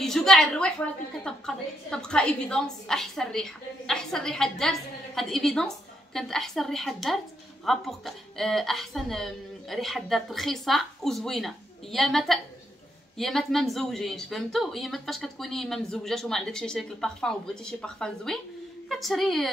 يجوا كاع الروايح ولكن كتبقى تبقى évidence أحسن ريحة. أحسن ريحة دارت هاد évidence كانت أحسن ريحة دارت غابور أحسن آم، ريحة دارت رخيصه وزوينة. ايامات؟ ايامات ما مزوجينش فهمتوا ايامات فاش كتكوني ما مزوجاش وما عندكش شريك البارفان وبغيتي شي بارفان زوين كتشري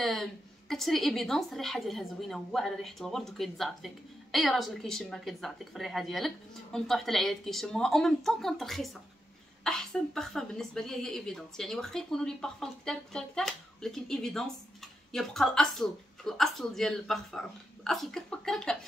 كتشري évidence الريحة ديالها زوينة واعره ريحة الورد وكيتزعط فيك. أي راجل كيشمها كيتزعط فيك في الريحة ديالك ومن حتى العيال كيشموها و même temps كانت رخيصة. أحسن بارفان بالنسبة لي هي évidence يعني واخا يكونوا les parfums كتار كتار كتار ولكن évidence يبقى الأصل الأصل ديال البارفان. الأصل كتفكرك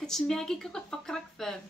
كتشميها كي كتفكرك في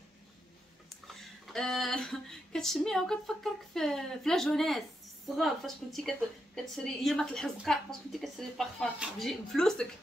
كتشميها وكتفكرك في في la jeunesse الصغار فاش كنتي كت... كتشري ايامات الحزقاء فاش كنتي كتشري بارفان بجي بفلوسك.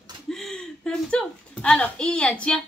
فهمتوا alors et tiens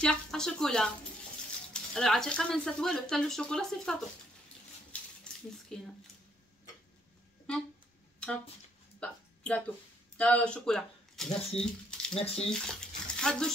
tiens الشوكولا. Alors عتيقة ما نسات والو حتى le chocolat صيفطاتو. مسكينة. ها؟ ها؟ با جاتو. لا chocolat. Merci. Merci. هاد لو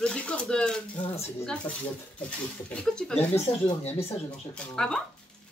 Le décor de. Non, non, c'est les papillotes. Écoute, tu peux. Il y a un message dedans, il y a un message dedans chacun. Ah bon?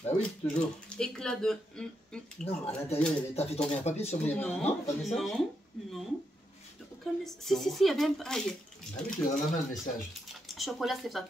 Bah oui, toujours. Éclat de. Mm, mm. Non, à l'intérieur, il y avait. T'as fait tomber un papier sur mes. Non, non, pas de message? Non, non. Aucun message. Si, si, si, il y avait un. Ah. Bah oui, tu l'as dans la main le message. Chocolat, c'est ça.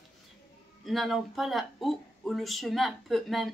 N'allons pas là-haut où le chemin peut même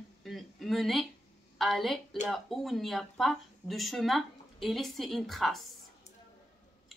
mener. Aller là où il n'y a pas de chemin et laisser une trace.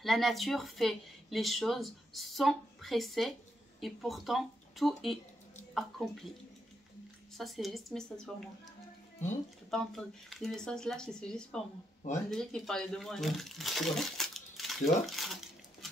La nature fait les choses sont pressées et pourtant tout est accompli. Ça, c'est juste message pour moi. Hum? Je pas entendu. Les messages là, c'est juste pour moi. Ouais. On dirait qu'il parlait de moi. Ouais. Tu vois?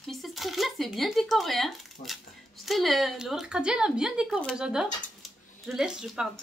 Mais ce truc-là, c'est bien décoré. Hein ouais. Sais, le, le Warqadien est bien décoré, j'adore. Je laisse, je parle.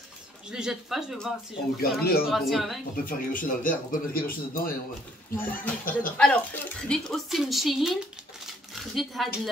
Je le jette pas, je vais voir si je peux faire une. Hein, on peut faire quelque chose dans le verre, on peut mettre quelque chose dedans et on va. Alors, dites aussi, Mchiyin. خديت هاد ال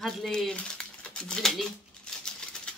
هاد لي نزل عليه.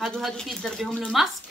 هادو هادو كيدار بهم لو ماسك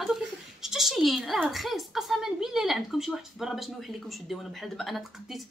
هادو كيف شتو شيين راه رخيص. قسما بالله الا عندكم شي واحد في برا باش ما يوحلكمش الديوانه بحال دابا أنا تقديت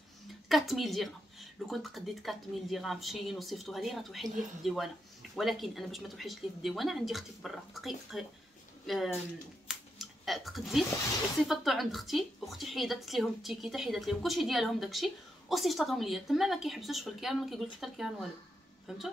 4000 درهم لو كنت قديت 4000 درهم شيين وصيفطوها لي غتوحل لي في الديوانة. ولكن أنا باش ما توحلش لي في الديوانة عندي أختي في برا. دقيق تقديت وصيفطتو عند أختي. واختي حيدت ليهم التيكيتا حيدت ليهم كلشي ديالهم داكشي. وصيفطاتهم ليا تما ما كيحبسوش في الكيران ما كيقولش حتى الكيران والو فهمتوا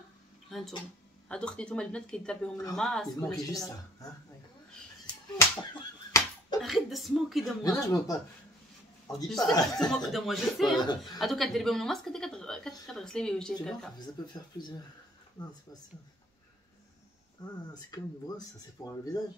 ها أنتم هادو خديتهم البنات كيدار بهم لو Il ماسك ولا شي juste حاجة. ça. Hein غير د سموكي je موا سموكي دو موا جو سي. هادو كديري بهم لو ماسك انت كتغ- كت- كتغسلي بيه وجهك هكا. Ah, c'est comme une brosse, c'est pour le visage.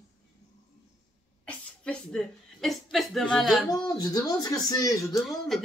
espèce de malade. Je demande, je demande ce que c'est, je demande. Je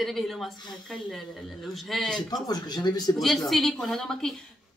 sais pas moi, j'ai jamais vu ces silicone,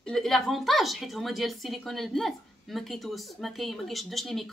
l'avantage حيت هما ديال السيليكون البنات ما كيتوس ما كي ما كيشدوش ils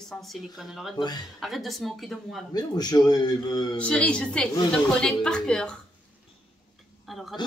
sont silicone alors arrête de se moquer de moi. Mais euh, Chérie, je sais, je te connais par cœur. Alors, ah,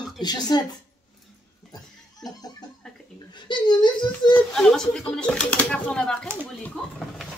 chaussettes alors غنشوف لكم أنا شوف الكارطونه باقي نقول لكم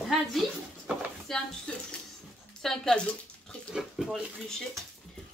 هذه C'est un, c'est un cadeau truc pour les clichés.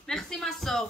Merci ma soeur.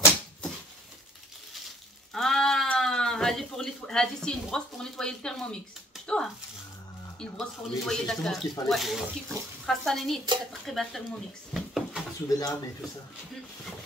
Ah, هذه pour nettoyer. هذه c'est une brosse pour nettoyer le thermomix. شفتوها؟ Ah. Une brosse pour Oui, nettoyer c'est la justement ce qu'il fallait Ouais, pour, ce qu'il faut. خاصة نيت كترقي بها الترموميكس. Souder l'âme et tout ça.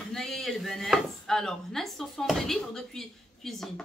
هنايا هي البنات. Alors, هنا ce sont des livres de cui- cuisine.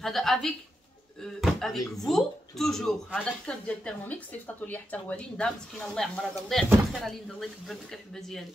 هذا vous vous, toujours. toujours. هذا الكرت ديال الترموميكس صيفطاتو ليا حتى هو ليندا مسكينة الله يعمرها ضليع خير ليندا الله يكبر لك الحبه ديالي.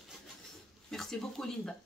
ميرسي بوكو ليندا.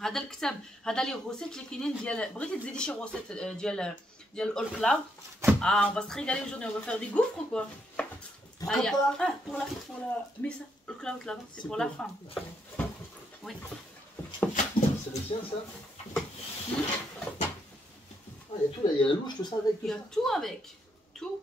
هذا الكتاب هذا لي غوسيت اللي كاينين ديال بغيتي تزيدي شي غوسيت آه، ديال ديال اول كلاود آه va se régaler aujourd'hui on va faire des gaufres quoi Ah, pas ah, pour la pour la mais ça le cloud là-bas c'est pour la femme oui. C'est le tien, ça? Ah, il y a tout là, il y a la louche, tout ça avec il y a tout avec tout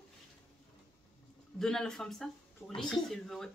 donne à la femme ça pour lire Merci. s'il veut ouais.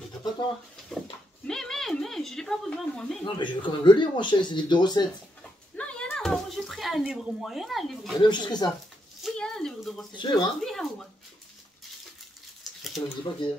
Mais t'as pas toi mais mais mais je n'ai pas besoin moi mais Non, mais je vais quand même le lire, mon chéri, c'est des livres de recettes. ah, moi, j'ai pris un livre moi il y en a un livre La même chose que ça. oui il y en a un livre de recettes Sûr, hein oui ah ouais Ça ne pas qu'il y a...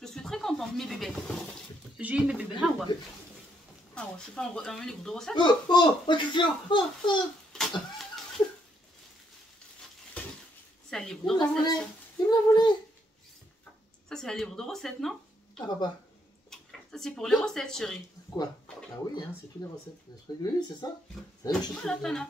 Je suis très contente, mes bébés. J'ai mes bébés. Ah ouais. Ah ouais, c'est pas un, livre de recettes Oh, oh, oh attention oh, oh. C'est un livre de recettes. Il me l'a volé Ça, c'est un livre de recettes, non? Ah, papa. Ça, c'est pour les oh. recettes, chérie. Quoi? Ah oui, hein, c'est toutes les recettes. Le truc, oui, c'est ça? C'est la même chose. Voilà, t'en as.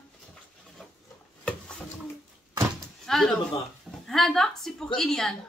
Alors, c'est pour Eliane.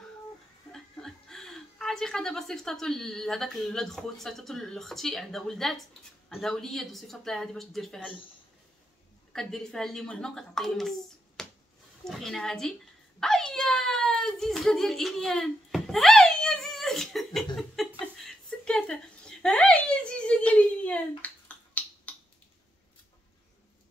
عادي دابا صيفطاتو ل- هذاك الولاد خوت صيفطاتو لاختي عندها ولدات عندها وليد وصيفطات لها هذه باش دير فيها ال... كديري فيها الليمون هنا وكتعطيه نص. كاينة هذه. أيا زيزة ديال إليان هيا زيزة ديال- سكاتة. هيا زيزة ديال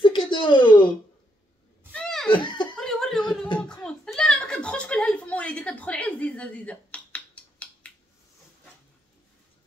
C'est cadeau وري وري وري مونط لا لا ما كتدخلش كلها الفم وليدي كتدخل غير زيزة زيزة.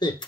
إيه.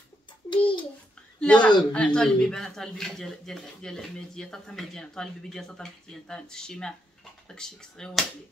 لا أنا البيبي أنا البيبي ديال ديال ديال مهديه طاطا عطاها البيبي ديال طاطا مهديه عطاها الشيماء داكشي كصغيور عليك.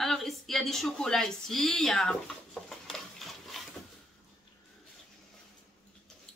الوغ il y a des chocolats ici il y a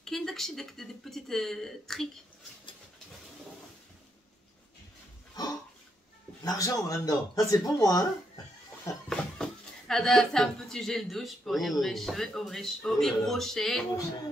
كاين داكشي داك دي بوتيت تريك L'argent là-dedans. Ça, c'est pour moi, hein هذا سي ان بوتي جيل دوش بور Oh. ébrécher ébrécher Oh là là. ébrocher Oh, cher.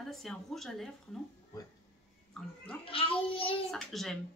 هذا سي ان rouge à lèvres non Ouais. Alors là, ça j'aime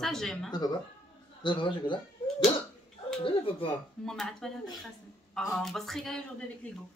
ça j'aime hein. Non, papa. Non, papa, chocolat. Non Non, papa. هما ما عاد بالها بالقاسم آه on va se régaler aujourd'hui avec Lego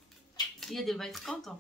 إياد il va être content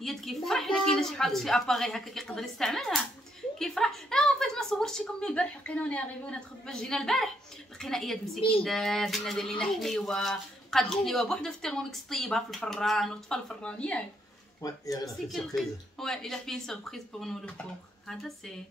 إياد كيفرح الا كاينة شي حاجة شي appareil هكا كيقدر يستعملها كيفرح لا فات ما صورتش لكم البارح. لقينا وني غيبي وأنا دخلت باش جينا البارح. لقينا إياد مسكين دار لينا دار لينا حليوه قاد الحليوه بوحدها في Thermomix طيبها في الفران وطفى الفران. ياك. Ouais, il a fait une surprise. ouais il a fait une surprise pour nous le pauvre هذا c'est.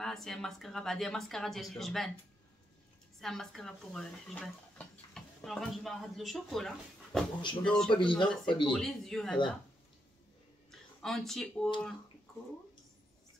آه c'est mascara بعد. هي ماسكارا ديال. الحجبان. سي ماسكارا بور الحجبان. alors غنجمع هاد لو شوكولا بور Billy. لي زيو Voilà. هذا. أنتي أوركو.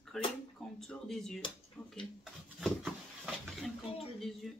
Crème contour des yeux. Ok. Crème contour des yeux.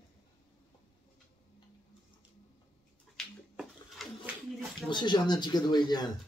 Moi aussi, j'ai un petit cadeau à Eliane.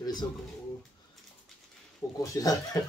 Il y avait ça au, consulat.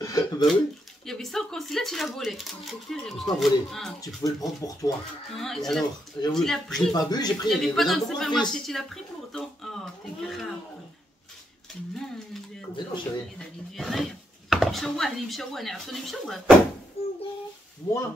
ben oui. Il y avait ça au consulat, tu l'as volé. Oh, c'est pas volé. Ah. Tu pouvais le prendre pour toi. Ah, et, et alors, l'as pris. J'ai pas bu, j'ai pris. Il n'y avait pas dans le supermarché, tu l'as pris pour ton. Oh, t'es grave. Chérie. مشوهني مشوهني عرفتوني مشوه Moi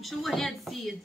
مشوهني هذا السيد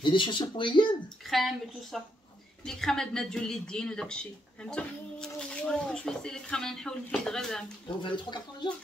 Il y a des chaussures pour Eliane crème و tout ça les crèmes البنات ديال اليدين وداك الشيء. فهمتوا كل شوية c'est les crèmes نحاول نحيد غير زعما. Là, vous avez trois cartons déjà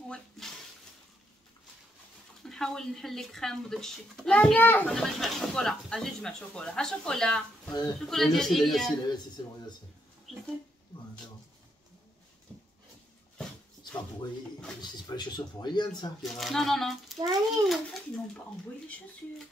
oui. نحاول نحل لي كريم وداك الشيء لا لا دابا نجمع شوكولا اجي نجمع شوكولا ها شوكولا Ouais. Chocolat Là, de c'est- là, Eliane. c'est- là, c'est- c'est bon, là, c'est- جو سي Ouais, c'est bon. C'est pas pour c'est pas les chaussures pour Eliane ça qui aura- Non, non, non. Ils n'ont pas envoyé les chaussures.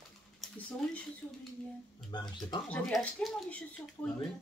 Ils sont où les chaussures de Liliane Ben, je sais pas. moi. J'avais acheté moi des chaussures pour Ah oui Iliane.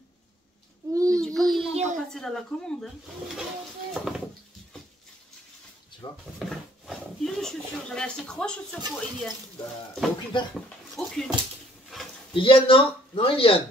Mais dis pas qu'ils n'ont pas passé dans la commande. Hein. Tu vois Il y a les chaussures. J'avais acheté trois chaussures pour Iliane. Bah, aucune paire. Aucune. Iliane, non Non, Iliane.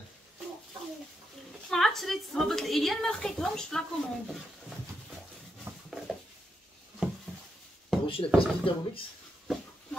ما عاد شريت صبابط الإليان ما لقيتهمش في لا كوموند T'as reçu la pièce du Thermomix Ouais.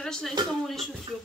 علاش لا يصوموا لي شوشو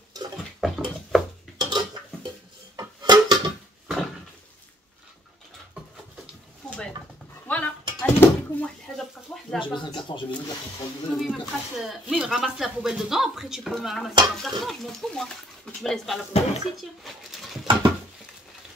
بوبيل فوالا غادي نوريكم واحد الحاجة بقات واحد Moi, j'ai لعبه besoin de carton, j'ai besoin de carton. Oui, mais après, euh, oui, ramasse la poubelle dedans, après tu peux me ramasser dans le carton, je m'en fous moi. Mais tu me laisses pas la poubelle ici, tiens.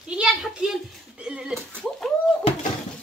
Liliane, حط لي ال- ال- ال- coucou,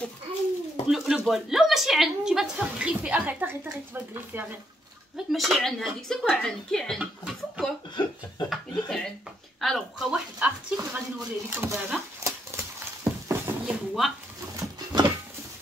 coucou. le, le bol. لا ماشي عن tu vas te faire griffer. Arrête, arrête, arrête, tu vas te griffer, arrête. Arrête ماشي عن هذيك سي كوا عن كي عن فو كوا هذيك عن الوغ بقى واحد ارتيكل غادي نوريه لكم دابا اللي هو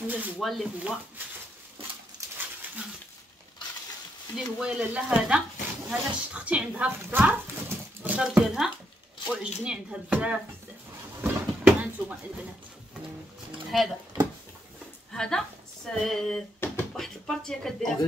اللي هو اللي هو. اللي هو يا لالا هذا. هذا شفت أختي عندها في الدار الدار ديالها وعجبني عندها بزاف. بزاف ها البنات. هذا. هذا. س... واحد البارتيه كديرها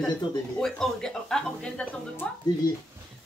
وي اورغانيزاتور دو كوا Dévié.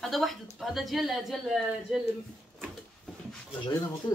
هذا واحد هذا ديال ديال ديال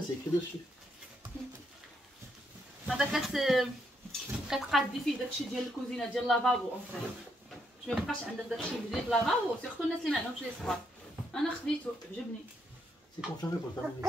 c'est écrit dessus. هذا كت كتقادي فيه داكشي ديال الكوزينة ديال lavabo en fait باش ما يبقاش عندك داكشي بزيت في lavabo surtout الناس اللي ما عندهمش لي صباط أنا خديته عجبني. C'est confirmé pour le Thermomix.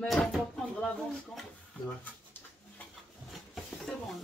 Mais on va prendre l'avance quand Demain.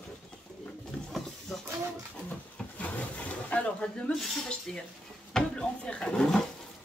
C'est bon. Alors, هاد المبل كيفاش داير؟ مبل اون فيغال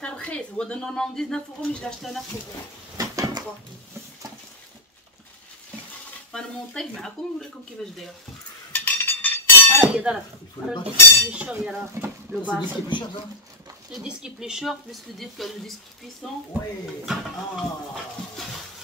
كان رخيص هو د 99 اورو مش داشت أنا في غنمونطيه معكم ونوريكم كيفاش داير راه هي دارت راه الديسك بلي شور يا راه لو C'est le disque qui est باس plus cher, ça Le disque est plus short, plus le disque, le disque puissant. Ouais. Ah.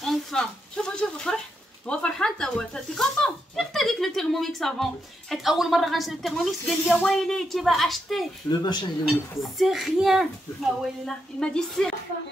Enfin, شوفوا شوفوا فرح هو فرحان تا هو تي كونطون ياك تا ديك لو تيرموميكس افون حيت اول مره غنشري التيرموميكس قال لي ويلي تي با اشتي Le machin, il est où le fou سي ريان لا ويلي لا il m'a dit c'est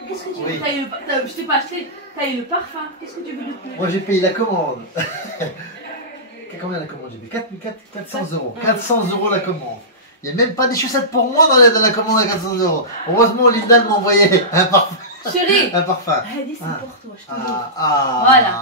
qu'est-ce que tu veux Oui. t'as eu le t'as- je t'ai pas acheté t'as eu le parfum qu'est-ce que tu veux de plus Moi, j'ai payé la commande. Combien la commande J'ai payé 4, 4, 400 euros. 400 euros la commande. Il n'y a même pas des chaussettes pour moi dans la, dans la commande à 400 euros. Heureusement, Linda m'a envoyé un parfum. chérie Un parfum. هذه سي Ah. pour toi je te dis Ah, ah, Voilà.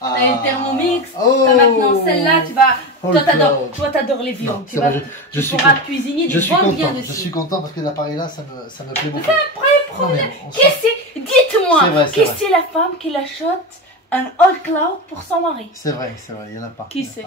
ah. T'as une Thermomix, Oh. t'as maintenant celle-là, tu vas. Oh, toi, t'adores, cloud. toi, t'adores les Non, viandes. Tu c'est vas, vrai, je, je tu suis, pourras cuisiner des viandes content. Je suis content parce que l'appareil là, ça me, ça me plaît beaucoup. Non, mais on sent- Qu'est-ce que c'est? Dites-moi, C'est vrai, c'est qu'est-ce vrai. que c'est la femme qui achète un all cloud pour son mari? C'est vrai, c'est vrai, il n'y en a pas. Qui c'est?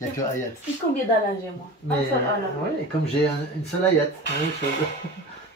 Il n'y a que Hayat. Et combien d'âge j'ai moi? Mais Un seul âge. ouais, et comme j'ai un- une seule Hayat, la même chose.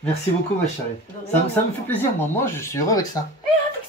Merci beaucoup, ma chérie. De Ça, rien. ça me fait plaisir, moi, moi je suis heureux avec ça.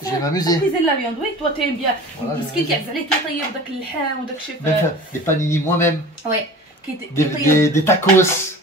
Je vais m'amuser. Cuisiner de la viande, oui, toi t'aimes bien. Voilà, مسكين je- كيعز عليك يطيب داك اللحم وداك الشيء Même faire des panini moi-même, وي كيت- des, كيطيب des, des tacos.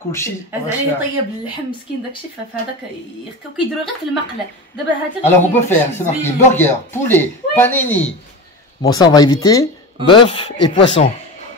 Cool shit. on عز va se عليه faire. يطيب اللحم مسكين داك الشيء فهذاك كيديروا غير في المقله دابا هذا Alors on peut faire, c'est marqué burger, poulet, panini. Bon, ça on va éviter. Bœuf et poisson.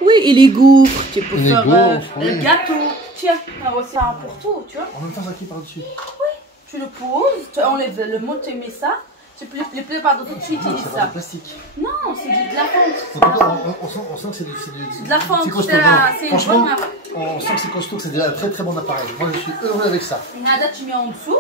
Oui, et les gaufres, tu peux Les faire gaufres, euh, le oui. gâteau. Tiens, t'as aussi un pour tout, tu vois. En même temps, ça qui par-dessus. Tu le poses, tu enlèves le mot, tu mets ça. Tu peux le prépares tout de suite, tu Non, dis c'est ça. du plastique. Non, c'est du- de la cas, on, on sent, on sent que c'est du, c'est du- de la fonte, c'est costaud. c'est la- Non, c'est une Franchement, bonne marque. on sent que c'est costaud, que c'est déjà un très très bon appareil. Moi, je suis heureux avec ça. Nada, tu mets en dessous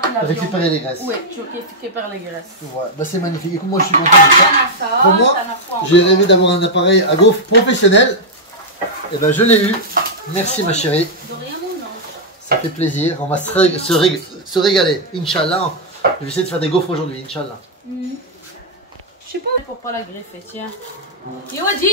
pas que la Récupérer les graisses. Oui, tu récupères les graisses. Ouais, bah c'est magnifique. Écoute, moi, je suis content de ça. Pour moi, J'ai rêvé d'avoir un appareil à gaufre professionnel. Et ben, je l'ai eu. Merci, ma chérie. De rien, mon ange. Ça fait plaisir. On va se, ré- se ré- se régaler. Inch'Allah. Je vais essayer de faire des gaufres aujourd'hui. Inch'Allah. Je sais pas pour pas la greffer, tiens. Dis,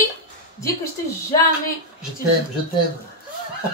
dis que je t'ai jamais. Je t'aime, je t'aime.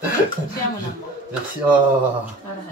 Tiens, mon amour. Merci. Oh,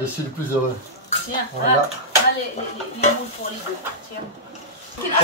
je suis le plus heureux. Tiens, Voilà. là, là les, les, les, les moules pour les deux. Tiens.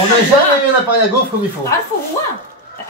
On n'a jamais eu un appareil à gaufre comme il faut. تعرفوا هو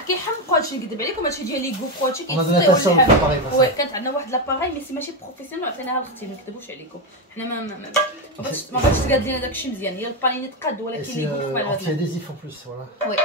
كيحمقوا هادشي نكذب عليكم هادشي ديال لي كوف هادشي On a de la façon, pareil, مثلا. وي كانت عندنا واحد لاباغاي مي سي ماشي بروفيسيونيل عطيناها لختي ما نكذبوش عليكم حنا ما ما ما ما بغاتش ما بغاتش تقاد لينا داكشي مزيان هي البانيني تقاد Et ولكن c'est لي كوف euh, مع الهاد anti-adhésif en plus, voilà. وي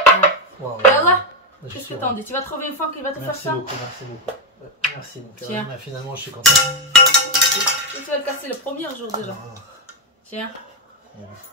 Waouh. يلا Je Qu'est-ce suis que t'en dis Tu vas trouver une femme qui va te faire Merci ça beaucoup, merci beaucoup. Ouais, Merci mon cœur. Tiens. Ah, Finalement, je suis content. Et tu vas le casser le premier jour déjà. Ah. Tiens.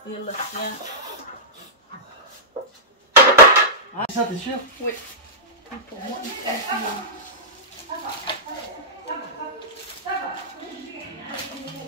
Yallah, tiens. Ça, t'es sûr Oui. Pour moi,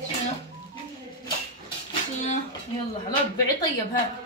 Tiens. Tiens. يلا على ربعي طيب ها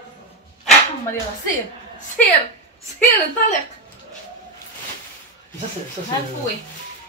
محمد يلا سير سير سير انطلق Et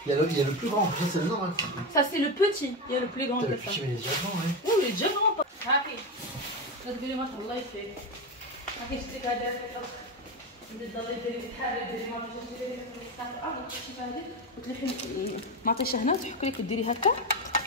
Ça, c'est ça, c'est ها le... الفوي Il y, a le, il y a le plus grand, ça c'est le normal. Ça c'est le petit, il y a le plus grand Putain, que le ça. petit, mais il est déjà grand, hein. Oui, il est déjà grand. هاكي لا تقولي ما الله يفيك هاكي شتيك هذا ندير الله يدير لك حاجة ديري ما قلت لي حين معطيشه هنا وتحكي لك ديري هكا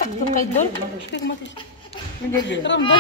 تلقى يدور شوفي معطيشه رمضان Ah,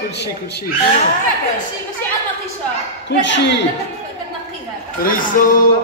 كل شيء كل شيء كل شيء كل شيء كل شيء كل شيء ماشي ماشي على المطيشه كل شيء كتنقيها ريسو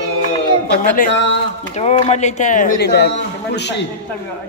آه، باتاتا انتوما اللي تاهلي بوليتا كل شيء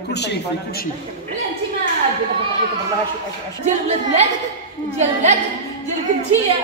كل شيء فيه كل شيء علاه انت ما ديال ولاد بلادك ديال بلادك ديالك انتيا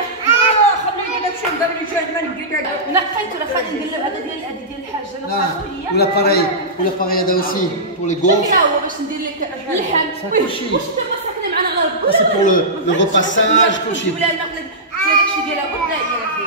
خليني نمشي نضرب لي شوية ما نلقى نقيت ولا خلينا نقلب هذا ديال ديال الحاجة Ah, ou l'appareil, ou l'appareil هذا هو باش ندير لك اللحم. واش انت ساكنه معنا le, ديال داكشي ديالها بدا هي راه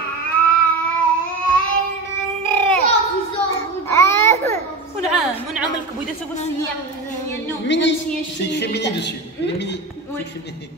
ونعم ونعم الكبويده سوفنا هي هي النوم est mini. Oui. C'est écrit mini.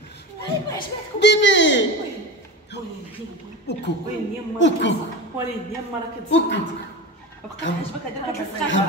عجبتكم Bébé Oukou. Oukou. وليد يما راه Oukou. بقى عجبك هذا كتسخن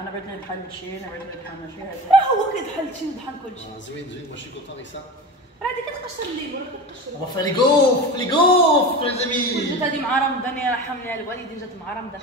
أنا بغيت نتحل شي أنا بغيت نتحل شي هو كيضحل شي ضحل كلشي Ah, Zouine, Zouine, moi je هذه كتقشر الليل ولا كتقشر va faire les gaufres, les gaufres, les جات. هذه مع رمضان يا رحمني الوالدين جات مع رمضان.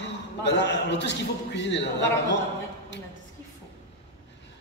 qu'il faut pour cuisiner là. الله là, رمضان.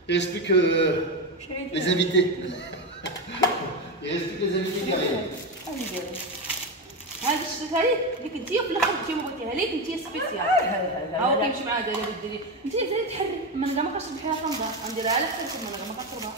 reste plus que les invités. Il reste les invités qui arrivent. هذا الشيء هذه اللي كنتي في الآخر ما بغيتيها ليك انت سبيسيال. ها هو كيمشي معاه دايره ديري انت زيد تحري من لا ما كتربحيها في رمضان. غنديرها على حساب من ما كتربح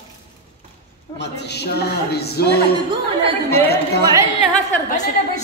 أنا risotto. كنقول هذا وعلها ترضى أنا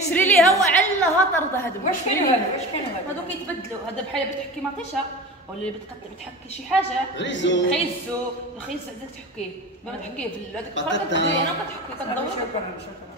شري ليها وعلها ترضى هذا واش كاين هذا؟ واش كاين هذا؟ هادو كيتبدلوا هذا بحال بتحكي مطيشه ولا اللي بتقط بتحكي شي حاجة. ريزو. خيزو الخيز عندك تحكيه. ما تحكيه في هذاك الفرق وكتحكي كدور شكرا شكرا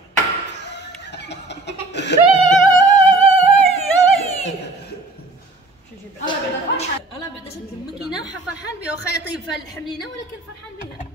أنا بعدا فرحان أنا بعدا شد الماكينه وحا فرحان بها واخا يطيب فيها الحملينه ولكن فرحان بها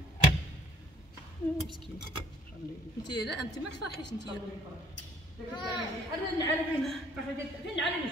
انت لا انت ما تفرحيش انت أنا نعرف فين نعرف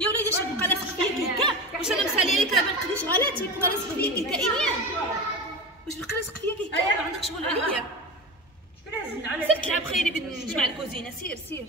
يا وليدي شوف بقى لاصق فيا كيكا واش أنا مساليه لك ما نقدرش غلاتي بقى لاصق فيا كيكا ايمان واش بقى لاصق فيا كيكا ما عندك شغل عليا. سير تلعب خيري بين جماعة الكوزينة. سير سير.